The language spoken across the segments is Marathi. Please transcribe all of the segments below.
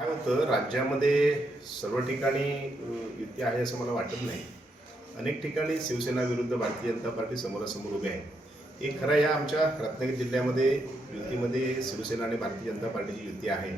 काय होतं राज्यामध्ये सर्व ठिकाणी युती आहे असं मला वाटत नाही. अनेक ठिकाणी शिवसेना विरुद्ध भारतीय जनता पार्टी समोरासमोर उभे आहे. एक खरं या आमच्या रत्नागिरी जिल्ह्यामध्ये युतीमध्ये शिवसेना आणि भारतीय जनता पार्टीची युती आहे.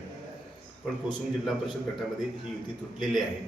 पण कोसुम जिल्हा परिषद गटामध्ये ही युती तुटलेली आहे.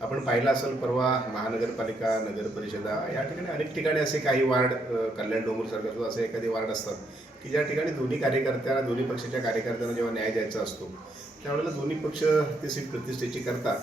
आपण पाहिलं असेल परवा महानगरपालिका नगर परिषदा या ठिकाणी अनेक ठिकाणी असे काही वार्ड कल्याण डोंगरसारखं सुद्धा असे एखादे वार्ड असतात की ज्या ठिकाणी दोन्ही कार्यकर्त्यांना दोन्ही पक्षाच्या कार्यकर्त्यांना जेव्हा न्याय द्यायचा असतो त्यावेळेला दोन्ही पक्ष ती सीट प्रतिष्ठेची करतात.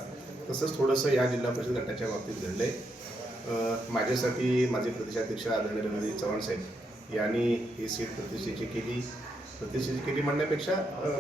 तसंच थोडंसं या जिल्हा परिषद गटाच्या बाबतीत घडलंय. आहे माझ्यासाठी माझे प्रदेशाध्यक्ष आदरणीय रवी चव्हाण साहेब यांनी ही सीट प्रतिष्ठेची केली. प्रतिष्ठेची केली म्हणण्यापेक्षा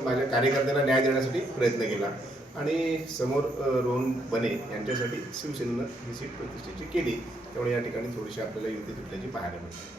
माझ्या कार्यकर्त्यांना न्याय देण्यासाठी प्रयत्न केला. आणि समोर अं, रोहन बने यांच्यासाठी शिवसेनेनं ही सीट प्रतिष्ठेची केली. त्यामुळे या ठिकाणी थोडीशी आपल्याला युती तुटल्याची पाहायला मिळते.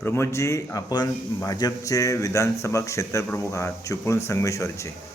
प्रमोदजी आपण भाजपचे विधानसभा क्षेत्रप्रमुख आहात चिपळूण संगमेश्वरचे.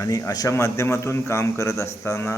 आणि अशा माध्यमातून काम करत असताना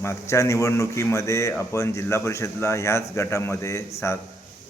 मागच्या निवडणुकीमध्ये आपण जिल्हा परिषदला ह्याच गटामध्ये सा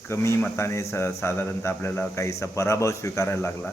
कमी मताने स साधारणतः आपल्याला काहीसा पराभव स्वीकारायला लागला.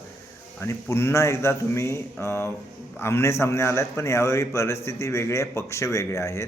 आणि पुन्हा एकदा तुम्ही आमने सामने आलात पण यावेळी परिस्थिती वेगळी आहे पक्ष वेगळे आहेत.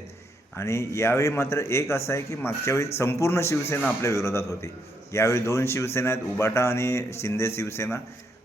आणि यावेळी मात्र एक असं आहे की मागच्या वेळी संपूर्ण शिवसेना आपल्या विरोधात होती. यावेळी दोन शिवसेना आहेत उबाटा आणि शिंदे शिवसेना.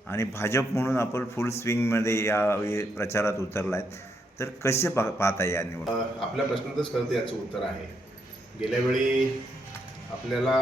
आणि भाजप म्हणून आपण फुल स्विंगमध्ये या प्रचारात उतरला आहेत तर कसे पा पाहता या निवड? आपल्या प्रश्नातच खरं तर याचं उत्तर आहे. गेल्या वेळी आपल्याला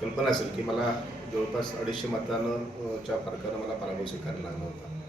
कल्पना असेल की मला जवळपास अडीचशे मतानं च्या फरकानं मला पराभव स्वीकारायला लागला होता.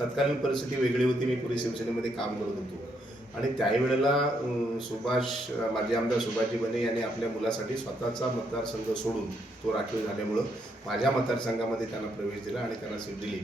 तत्कालीन परिस्थिती वेगळी होती. मी पुढे शिवसेनेमध्ये काम करत होतो. आणि त्यावेळेला वेळेला सुभाष माजी आमदार सुभाषजी बने यांनी आपल्या मुलासाठी स्वतःचा मतदारसंघ सोडून तो राखीव झाल्यामुळं माझ्या मतदारसंघामध्ये त्यांना प्रवेश दिला आणि त्यांना सीट दिली.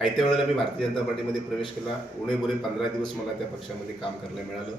आयत्या वेळेला मी भारतीय जनता पार्टीमध्ये प्रवेश केला. उणे बुरे पंधरा दिवस मला त्या पक्षामध्ये काम करायला मिळालं.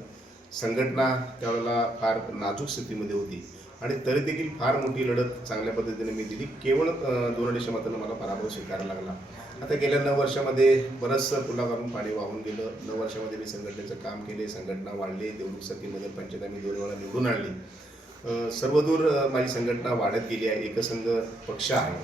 संघटना त्यावेळेला फार नाजूक स्थितीमध्ये होती आणि तरी देखील फार मोठी लढत चांगल्या पद्धतीने मी दिली. केवळ दोन अडीचशे मतांना मला पराभव स्वीकारायला लागला. आता गेल्या नऊ वर्षामध्ये बरंचसं पुलावरून पाणी वाहून गेलं. नऊ वर्षामध्ये मी संघटनेचं काम केले संघटना वाढली देवरुख सखी नगरपंचायत आम्ही दोन वेळा निवडून आणली. सर्वदूर माझी संघटना वाढत गेली आहे एकसंघ पक्ष आहे.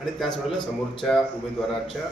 आणि त्याच वेळेला समोरच्या उमेदवाराच्या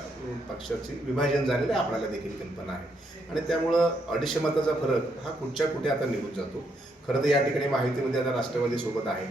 पक्षाचे विभाजन झालेलं आपल्याला देखील कल्पना आहे. आणि त्यामुळं अडीचशे मताचा फरक हा कुठच्या कुठे आता निघून जातो. खरं तर या ठिकाणी माहितीमध्ये आता राष्ट्रवादी सोबत आहे.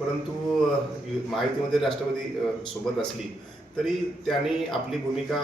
परंतु माहितीमध्ये राष्ट्रवादी सोबत असली तरी त्यांनी आपली भूमिका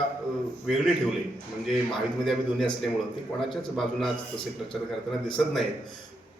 वेगळी ठेवली. म्हणजे महायुतीमध्ये आम्ही दोन्ही असल्यामुळं. ते कोणाच्याच बाजूला आज तसे प्रचार करताना दिसत नाहीत.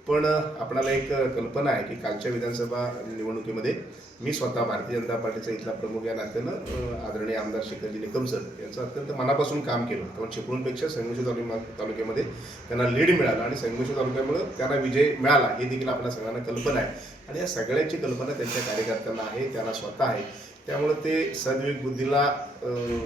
पण आपणाला एक कल्पना आहे की कालच्या विधानसभा निवडणुकीमध्ये मी स्वतः भारतीय जनता पार्टीचा इथला प्रमुख या नात्यानं आदरणीय आमदार शेखरजी निकम सर यांचं अत्यंत मनापासून काम केलं. कारण चिपळूणपेक्षा संगमेश्वर तालुका तालुक्यामध्ये त्यांना लीड मिळाला आणि संगमेश्वर तालुक्यामुळं त्यांना विजय मिळाला. हे देखील आपल्या सगळ्यांना कल्पना आहे. आणि या सगळ्याची कल्पना त्यांच्या कार्यकर्त्यांना आहे त्यांना स्वतः आहे. त्यामुळं ते सद्विक बुद्धीला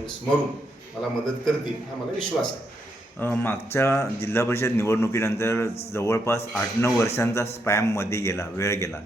स्मरून मला मदत करतील हा मला विश्वास आहे. मागच्या जिल्हा परिषद निवडणुकीनंतर जवळपास आठ नऊ वर्षांचा स्पॅममध्ये गेला वेळ गेला.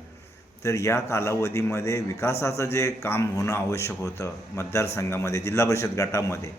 तर या कालावधीमध्ये विकासाचं जे काम होणं आवश्यक होतं मतदारसंघामध्ये जिल्हा परिषद गटामध्ये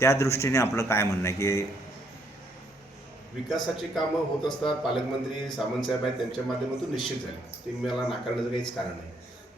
त्या दृष्टीने आपलं काय म्हणणं आहे की विकासाची कामं होत असतात पालकमंत्री सामंतसाहेब आहेत त्यांच्या माध्यमातून निश्चित झाली. ते मला नाकारण्याचं काहीच कारण नाही.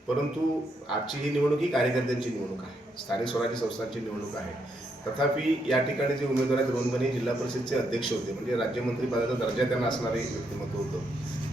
परंतु आजची ही निवडणूक ही कार्यकर्त्यांची निवडणूक आहे. स्थानिक स्वराज्य संस्थांची निवडणूक आहे. तथापि या ठिकाणी जे उमेदवार आहेत रोहनबने जिल्हा परिषदचे अध्यक्ष होते. म्हणजे राज्यमंत्री पदाचा दर्जा त्यांना असणारे व्यक्तिमत्व होतं.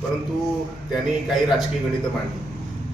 परंतु त्यांनी काही राजकीय गणितं मांडली.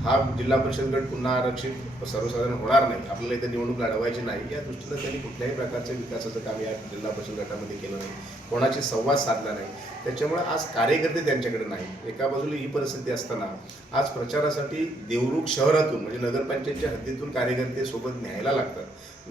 हा जिल्हा परिषद गट पुन्हा आरक्षित सर्वसाधारण होणार नाही. आपल्याला इथे निवडणूक लढवायची नाही. या दृष्टीनं त्यांनी कुठल्याही प्रकारचं विकासाचं काम या जिल्हा परिषद गटामध्ये केलं नाही. कोणाशी संवाद साधला नाही. त्याच्यामुळे आज कार्यकर्ते त्यांच्याकडे नाही. एका बाजूला ही परिस्थिती असताना आज प्रचारासाठी देवरुख शहरातून म्हणजे नगरपंचायतच्या हद्दीतून कार्यकर्ते सोबत न्यायला लागतात.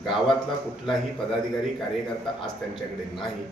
गावातला कुठलाही पदाधिकारी कार्यकर्ता आज त्यांच्याकडे नाही.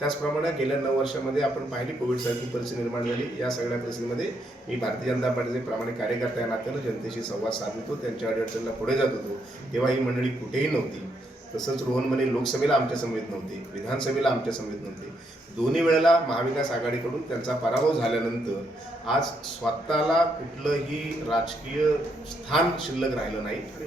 त्याचप्रमाणे गेल्या नऊ वर्षामध्ये आपण पाहिली कोविडसारखी परिस्थिती निर्माण झाली. या सगळ्या परिस्थितीमध्ये मी भारतीय जनता पार्टीचे प्रामाणिक कार्यकर्ता या नात्यानं जनतेशी संवाद साधतो त्यांच्या अडचणीला पुढे जात होतो. तेव्हा ही मंडळी कुठेही नव्हती. तसंच रोहन म्हणे लोकसभेला आमच्या समेत नव्हते. विधानसभेला आमच्या समेत नव्हते. दोन्ही वेळेला महाविकास आघाडीकडून त्यांचा पराभव झाल्यानंतर आज स्वतःला कुठलंही राजकीय स्थान शिल्लक राहिलं नाही आणि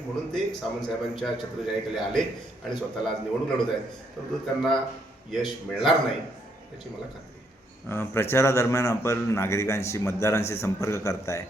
म्हणून ते सावंतसाहेबांच्या छत्रछायेखाली आले आणि स्वतःला आज निवडून लढवत आहेत. परंतु त्यांना यश मिळणार नाही याची मला खात्री आहे. प्रचारादरम्यान आपण नागरिकांशी मतदारांशी संपर्क करताय.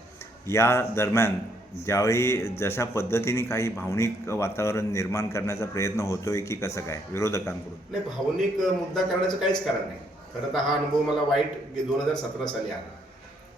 या दरम्यान ज्यावेळी जशा पद्धतीने काही भावनिक वातावरण निर्माण करण्याचा प्रयत्न होतोय की कसं काय? विरोधकांकडून. नाही भावनिक मुद्दा करण्याचं काहीच कारण नाही. खरं तर हा अनुभव मला वाईट दोन हजार सतरा साली आला.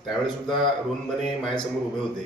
त्यावेळी सुद्धा रोहनबने माझ्यासमोर उभे होते.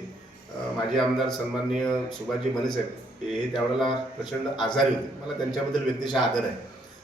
माजी आमदार सन्माननीय सुभाषजी बनेसाहेब हे त्यावेळेला प्रचंड आजारी होते. मला त्यांच्याबद्दल व्यक्तिशः आदर आहे.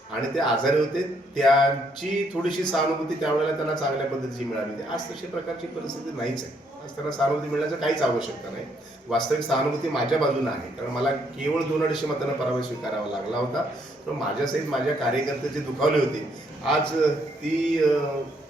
आणि ते आजारी होते त्यांची थोडीशी सहानुभूती त्यावेळेला त्यांना चांगल्या पद्धतीची मिळाली. होती आज तशी प्रकारची परिस्थिती नाहीच आहे. आज त्यांना सहानुभूती मिळण्याचं काहीच आवश्यकता नाही. वास्तविक सहानुभूती माझ्या बाजूने आहे. कारण मला केवळ दोन अडीचशे मतांना पराभव स्वीकारावा लागला होता. तर माझ्यासहित माझ्या कार्यकर्ते जे दुखावले होते आज ती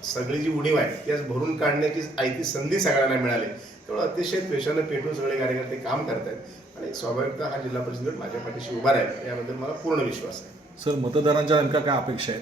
सगळी जी उणीव आहे ती आज भरून काढण्याची आयती संधी सगळ्यांना मिळाली. त्यामुळे अतिशय पेशानं पेटून सगळे कार्यकर्ते काम करत आहेत आणि स्वाभाविकतः हा जिल्हा परिषद माझ्या पाठीशी उभा राहील. याबद्दल मला पूर्ण विश्वास आहे. सर मतदारांच्या नेमक्या काय अपेक्षा आहेत?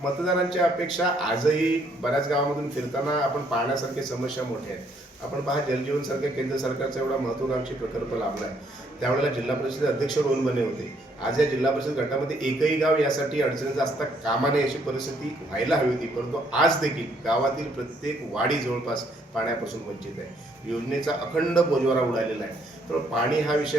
मतदारांच्या अपेक्षा आजही बऱ्याच गावामधून फिरताना आपण पाहण्यासारखे समस्या मोठ्या आहेत. आपण पहा जलजीवन सारख्या केंद्र सरकारचा एवढा महत्वाकांक्षी प्रकल्प लाभला आहे त्यावेळेला जिल्हा परिषद अध्यक्ष रोल बने होते. आज या जिल्हा परिषद गटामध्ये एकही गाव यासाठी अडचणीचं असता कामा नये अशी परिस्थिती व्हायला हवी होती परंतु आज देखील गावातील प्रत्येक वाडी जवळपास पाण्यापासून वंचित आहे. योजनेचा अखंड बोजवारा उडालेला आहे. तर पाणी हा विषय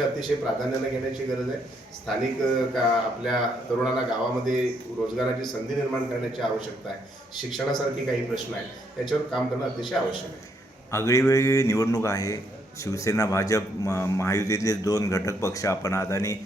अतिशय प्राधान्याने घेण्याची गरज आहे. स्थानिक का आपल्या तरुणांना गावामध्ये रोजगाराची संधी निर्माण करण्याची आवश्यकता आहे. शिक्षणासारखी काही प्रश्न आहेत. याच्यावर काम करणं अतिशय आवश्यक आहे. आगळीवेगळी निवडणूक आहे. शिवसेना भाजप म- महायुतीतले दोन घटक पक्ष आपण आहात आणि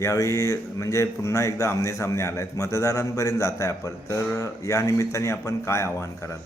यावेळी म्हणजे पुन्हा एकदा आमने सामने आला आहेत मतदारांपर्यंत जात आहे आपण. तर या निमित्ताने आपण काय आवाहन कराल?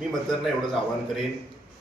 मी मतदारांना एवढंच आवाहन करेन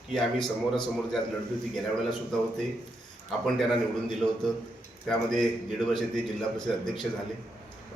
की आम्ही समोरासमोर ज्या लढती होती गेल्या वेळेला सुद्धा होते. आपण त्यांना निवडून दिलं होतं. त्यामध्ये दीड वर्ष ते जिल्हा परिषद अध्यक्ष झाले.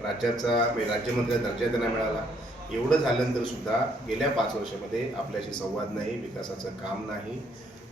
राज्याचा म्हणजे राज्यमंत्री दर्जा त्यांना मिळाला. एवढं झाल्यानंतर सुद्धा गेल्या पाच वर्षामध्ये आपल्याशी संवाद नाही विकासाचं काम नाही.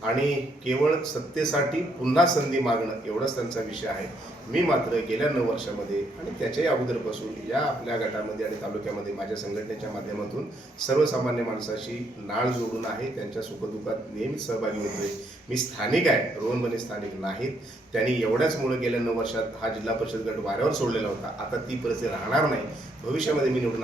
आणि केवळ सत्तेसाठी पुन्हा संधी मागणं एवढाच त्यांचा विषय आहे. मी मात्र गेल्या नऊ वर्षामध्ये आणि त्याच्याही अगोदरपासून या आपल्या गटामध्ये आणि तालुक्यामध्ये माझ्या संघटनेच्या माध्यमातून सर्वसामान्य माणसाशी नाळ जोडून आहे. त्यांच्या सुखदुःखात नेहमीच सहभागी होतोय. मी स्थानिक आहे रोहन स्थानिक नाहीत. त्यांनी एवढ्याचमुळे गेल्या नऊ वर्षात हा जिल्हा परिषद गट वाऱ्यावर सोडलेला होता. आता ती परिस्थिती राहणार नाही. भविष्यामध्ये मी निवडून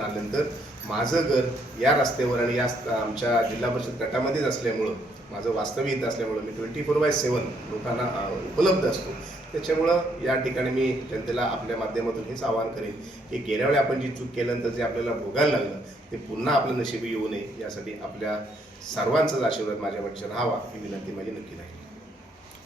आल्यानंतर माझं घर या रस्त्यावर आणि या आमच्या जिल्हा परिषद गटामध्येच असल्यामुळं माझं वास्तविक असल्यामुळं मी ट्वेंटी फोर बाय सेवन लोकांना उपलब्ध असतो. त्याच्यामुळं या ठिकाणी मी जनतेला आपल्या माध्यमातून हेच आवाहन करेन की गेल्या वेळी आपण जी चूक केल्यानंतर जे आपल्याला भोगायला लागलं ते पुन्हा आपलं नशिबी येऊ नये यासाठी आपल्या सर्वांचाच आशीर्वाद माझ्या वाटच्या राहावा ही विनंती माझी नक्की राहील.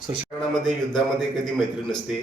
सशिक्षणामध्ये युद्धामध्ये कधी मैत्री नसते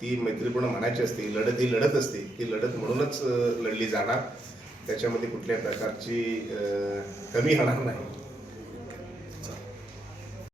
ती मैत्रीपूर्ण म्हणायची असते लढत ही लढत असते ती लढत म्हणूनच लढली जाणार. त्याच्यामध्ये कुठल्याही प्रकारची कमी होणार नाही.